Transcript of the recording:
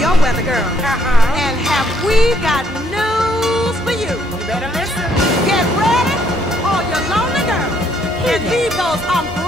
Your weather girl. Uh-huh. And have we got news for you? You better listen. Get ready, all your lonely girls, and leave those umbrellas